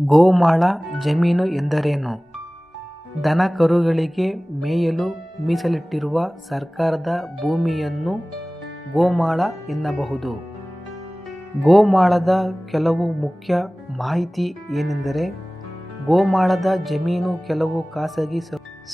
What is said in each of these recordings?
ಗೋಮಾಳ ಜಮೀನು ಎಂದರೇನು? ದನ ಕರುಗಳಿಗೆ ಮೇಯಲು ಮೀಸಲಿಟ್ಟಿರುವ ಸರ್ಕಾರದ ಭೂಮಿಯನ್ನು ಗೋಮಾಳ ಎನ್ನಬಹುದು. ಗೋಮಾಳದ ಕೆಲವು ಮುಖ್ಯ ಮಾಹಿತಿ ಏನೆಂದರೆ, ಗೋಮಾಳದ ಜಮೀನು ಕೆಲವು ಖಾಸಗಿ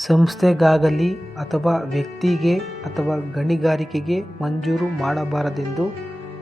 ಸಂಸ್ಥೆಗಾಗಲಿ ಅಥವಾ ವ್ಯಕ್ತಿಗೆ ಅಥವಾ ಗಣಿಗಾರಿಕೆಗೆ ಮಂಜೂರು ಮಾಡಬಾರದೆಂದು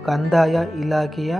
ಕಂದಾಯ ಇಲಾಖೆಯ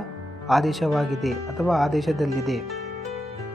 ಆದೇಶವಾಗಿದೆ ಅಥವಾ ಆದೇಶದಲ್ಲಿದೆ.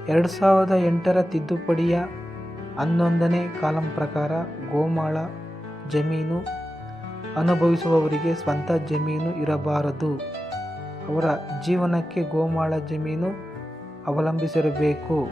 ಎರಡು ಸಾವಿರದ ಎಂಟರ ತಿದ್ದುಪಡಿಯ ಹನ್ನೊಂದನೇ ಕಾಲಂ ಪ್ರಕಾರ ಗೋಮಾಳ ಜಮೀನು ಅನುಭವಿಸುವವರಿಗೆ ಸ್ವಂತ ಜಮೀನು ಇರಬಾರದು. ಅವರ ಜೀವನಕ್ಕೆ ಗೋಮಾಳ ಜಮೀನು ಅವಲಂಬಿಸಿರಬೇಕು.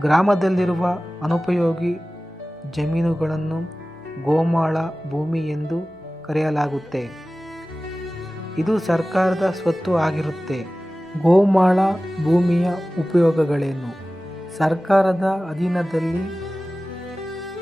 ಗ್ರಾಮದಲ್ಲಿರುವ ಅನುಪಯೋಗಿ ಜಮೀನುಗಳನ್ನು ಗೋಮಾಳ ಭೂಮಿ ಎಂದು ಕರೆಯಲಾಗುತ್ತೆ. ಇದು ಸರ್ಕಾರದ ಸ್ವತ್ತು ಆಗಿರುತ್ತೆ. ಗೋಮಾಳ ಭೂಮಿಯ ಉಪಯೋಗಗಳೇನು? ಸರ್ಕಾರದ ಅಧೀನದಲ್ಲಿ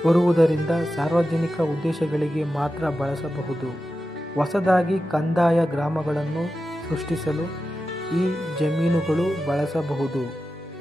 ಬರುವುದರಿಂದ ಸಾರ್ವಜನಿಕ ಉದ್ದೇಶಗಳಿಗೆ ಮಾತ್ರ ಬಳಸಬಹುದು. ಹೊಸದಾಗಿ ಕಂದಾಯ ಗ್ರಾಮಗಳನ್ನು ಸೃಷ್ಟಿಸಲು ಈ ಜಮೀನುಗಳು ಬಳಸಬಹುದು.